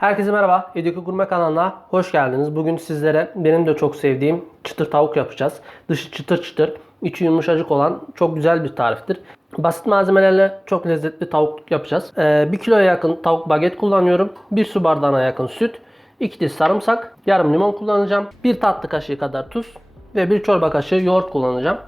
Herkese merhaba. Edeki Gurme kanalına hoş geldiniz. Bugün sizlere benim de çok sevdiğim çıtır tavuk yapacağız. Dışı çıtır çıtır, içi yumuşacık olan çok güzel bir tariftir. Basit malzemelerle çok lezzetli tavuk yapacağız. 1 kiloya yakın tavuk baget kullanıyorum. 1 su bardağına yakın süt, 2 diş sarımsak, yarım limon kullanacağım. 1 tatlı kaşığı kadar tuz ve 1 çorba kaşığı yoğurt kullanacağım.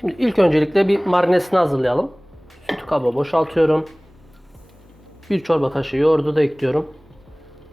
Şimdi ilk öncelikle bir marinesini hazırlayalım. Sütü kaba boşaltıyorum. 1 çorba kaşığı yoğurdu da ekliyorum.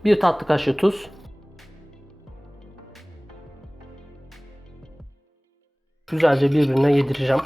1 tatlı kaşığı tuz. Güzelce birbirine yedireceğim.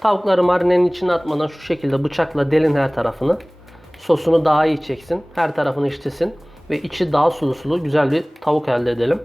Tavukları marinenin içine atmadan şu şekilde bıçakla delin her tarafını. Sosunu daha iyi çeksin. Her tarafını işlesin. Ve içi daha sulu sulu güzel bir tavuk elde edelim.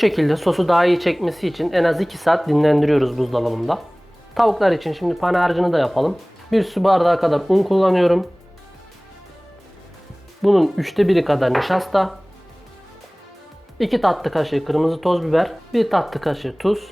Bu şekilde sosu daha iyi çekmesi için en az 2 saat dinlendiriyoruz buzdolabında. Tavuklar için şimdi pane harcını da yapalım. 1 su bardağı kadar un kullanıyorum. Bunun üçte biri kadar nişasta. 2 tatlı kaşığı kırmızı toz biber. 1 tatlı kaşığı tuz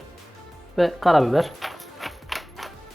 ve karabiber.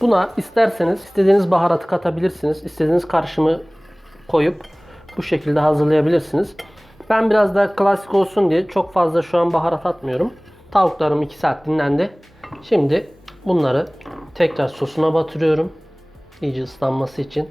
Buna isterseniz istediğiniz baharatı katabilirsiniz. İstediğiniz karışımı koyup bu şekilde hazırlayabilirsiniz. Ben biraz daha klasik olsun diye çok fazla şu an baharat atmıyorum. Tavuklarım 2 saat dinlendi. Şimdi bunları tekrar sosuna batırıyorum. İyice ıslanması için.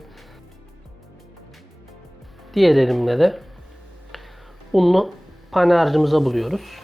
Diğer elimle de unlu pane buluyoruz.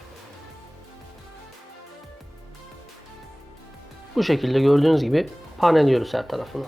Bu şekilde gördüğünüz gibi paneliyoruz her tarafını.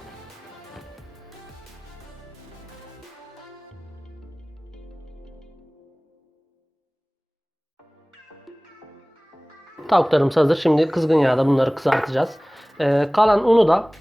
Tavuklarımız hazır. Şimdi kızgın yağda bunları kızartacağız. Ee, kalan unu da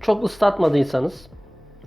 çok ıslatmadıysanız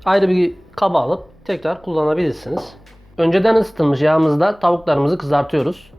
ayrı bir kaba alıp tekrar kullanabilirsiniz. Önceden ısıtılmış yağımızda tavuklarımızı kızartıyoruz.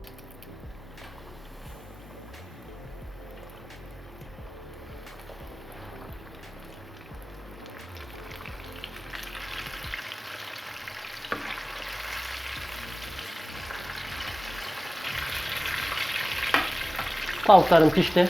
Tavuklarım pişti.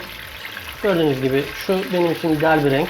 Gördüğünüz gibi şu benim için ideal bir renk.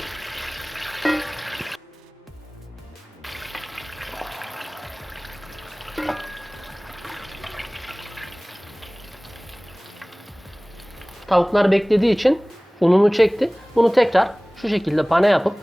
Tavuklar beklediği için ununu çekti. Bunu tekrar şu şekilde pane yapıp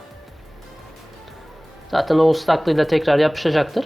zaten o ıslaklığıyla tekrar yapışacaktır.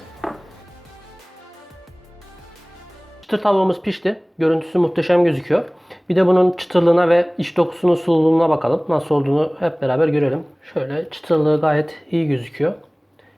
Çıtır tavuğumuz pişti. Görüntüsü muhteşem gözüküyor. Bir de bunun çıtırlığına ve iç dokusunun sululuğuna bakalım. Nasıl olduğunu hep beraber görelim. Şöyle çıtırlığı gayet iyi gözüküyor.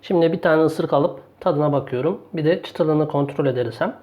Şimdi bir tane ısırık alıp tadına bakıyorum. Bir de çıtırlığını kontrol ederiz hem.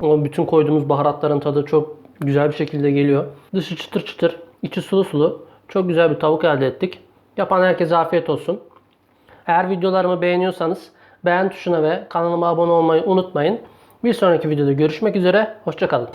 O bütün koyduğumuz baharatların tadı çok güzel bir şekilde geliyor. Dışı çıtır çıtır, içi sulu sulu. Çok güzel bir tavuk elde ettik. Yapan herkese afiyet olsun. Eğer videolarımı beğeniyorsanız beğen tuşuna ve kanalıma abone olmayı unutmayın. Bir sonraki videoda görüşmek üzere. Hoşçakalın.